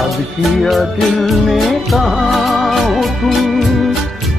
किया दिल ने कहाँ हो तुम?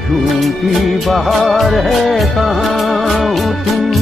झूठी बाहर है कहाँ हो तुम?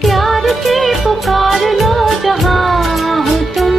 प्यार से पुकार लो जहाँ हो तुम।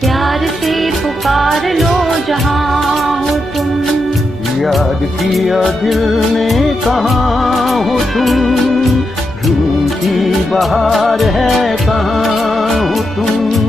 प्यार से पुकार लो जहाँ हो तुम। याद किया दिल ने कहाँ हो तुम? झूठी बाहर है कहाँ हो तुम?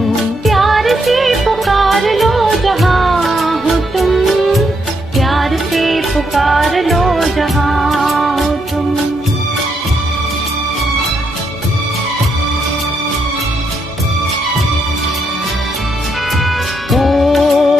पुकार लो जहाँ हो तुम।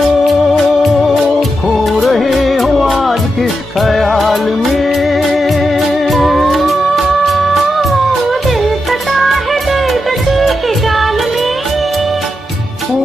ओ, खो रहे हो आज किस ख्याल में? है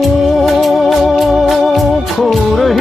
खो रहे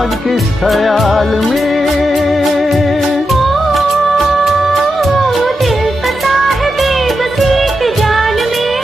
आज किस ख्याल में? ओ, है में।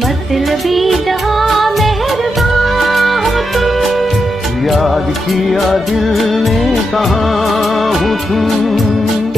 मतलबी हो याद किया दिल ने कहा हूँ तुम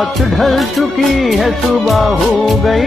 रात ढल चुकी है सुबह हो गई।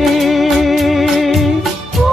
ओ,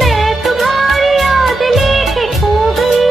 मैं तुम्हारी याद लेके खो गई।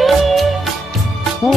ओ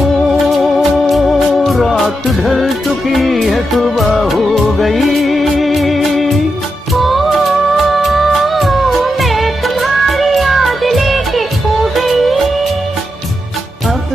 रात ढल चुकी है सुबह हो गई। ओ, मैं तुम्हारी याद लेके खो गई। अब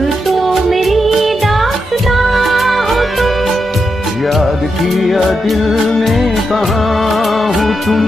किया दिल ने कहाँ हो तुम?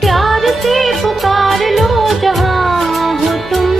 प्यार से पुकार लो जहाँ हो तुम।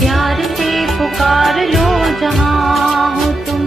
प्यार से पुकार लो जहाँ हो तुम।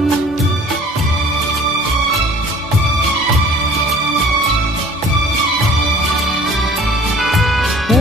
ओ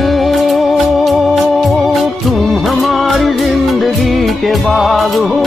तुम हमारी ज़िंदगी के बाग हो।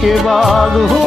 हो।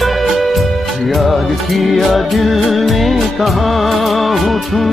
तुम याद किया दिल ने कहाँ हो तुम?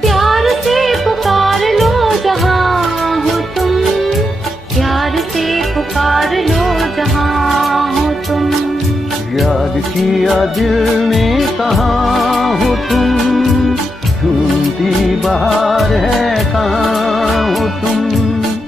प्यार से पुकार लो जहाँ हो तुम। प्यार से पुकार लो किया दिल ने कहा, हो तुम, झूमती बाहर है कहाँ, हो तुम?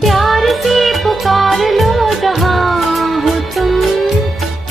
प्यार से पुकार लो जहाँ, हो तुम,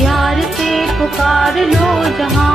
प्यार से पुकार लो जहाँ